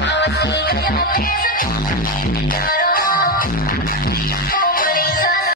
I was